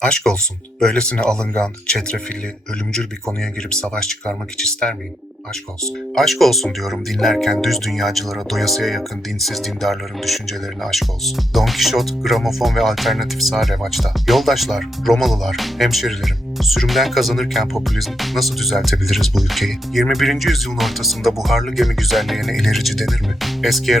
Aşk olsun. Böylesine alıngan, çetrefilli, ölümcül bir konuya girip savaş çıkarmak hiç ister miyim? Aşk olsun. Aşk olsun diyorum dinlerken düz dünyacılara doyasıya yakın dinsiz dindarların düşüncelerine aşk olsun. Don Kişot, gramofon ve alternatif sağ revaçta. Yoldaşlar, Romalılar, hemşerilerim, sürümden kazanırken popülizm nasıl düzeltebiliriz bu ülkeyi? 21. yüzyılın ortasında buharlı gemi güzelliğine ilerici denir mi? Eskiye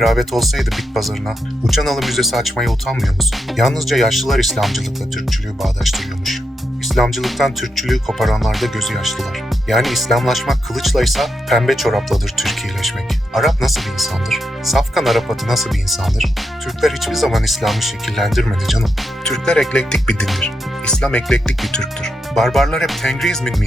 rağbet olsaydı bit pazarına uçan alı müzesi açmaya utanmıyor musun? Yalnızca yaşlılar İslamcılıkla Türkçülüğü bağdaştırıyormuş. İslamcılıktan Türkçülüğü koparanlarda gözü yaşlılar. Yani İslamlaşmak kılıçlaysa pembe çorapladır Türkiye'leşmek. Arap nasıl bir insandır? Safkan Arap adı nasıl bir insandır? Türkler hiçbir zaman İslam'ı şekillendirmedi canım. Türkler eklektik bir dindir. İslam eklektik bir Türktür. Barbarlar hep Tengriizmin mi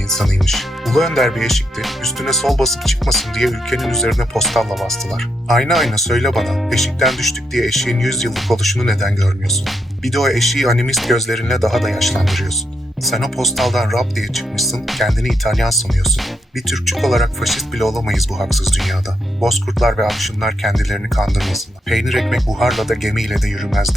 insanıymış? Ulu Önder bir eşikti, üstüne sol basıp çıkmasın diye ülkenin üzerine postalla bastılar. Ayna ayna söyle bana, eşikten düştük diye eşiğin 100 yıllık oluşunu neden görmüyorsun? Bir de o eşiği animist gözlerinle daha da yaşlandırıyorsun. Sen o postaldan rap diye çıkmışsın, kendini İtalyan sanıyorsun. Bir Türkçük olarak faşist bile olamayız bu haksız dünyada. Bozkurtlar ve akşınlar kendilerini kandırmasınlar. Peynir ekmek buharla da gemiyle de yürümez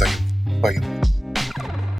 dayım. Bayım.